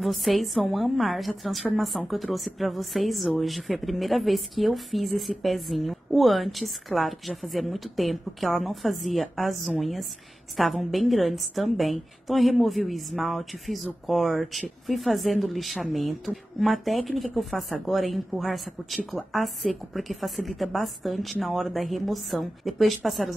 Vocês vão amar essa transformação que eu trouxe para vocês hoje. Foi a primeira vez que eu fiz esse pezinho. O antes, claro que já fazia muito tempo que ela não fazia as unhas, estavam bem grandes também. Então eu removi o esmalte, fiz o corte, fui fazendo o lixamento. Uma técnica que eu faço agora é empurrar essa cutícula a seco, porque facilita bastante na hora da remoção. Depois de passar os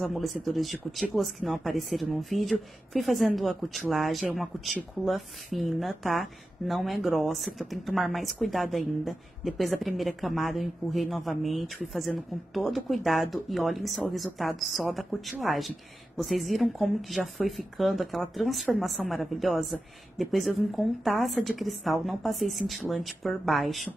amolecedores de cutículas que não apareceram no vídeo, fui fazendo a cutilagem, é uma cutícula fina, tá? Não é grossa, então tem que tomar mais cuidado ainda. Depois da primeira camada, eu empurrei novamente, fui fazendo com todo cuidado e olhem só o resultado só da cutilagem. Vocês viram como que já foi ficando aquela transformação maravilhosa? Depois eu vim com taça de cristal, não passei cintilante por baixo.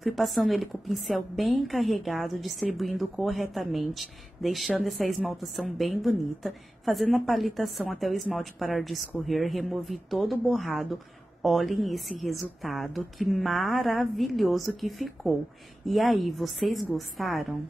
Fui passando ele com o pincel bem carregado, distribuindo corretamente, deixando essa esmaltação bem bonita, fazendo a palitação até o esmalte parar de escorrer, removi todo o borrado, Olhem esse resultado, que maravilhoso que ficou. E aí, vocês gostaram?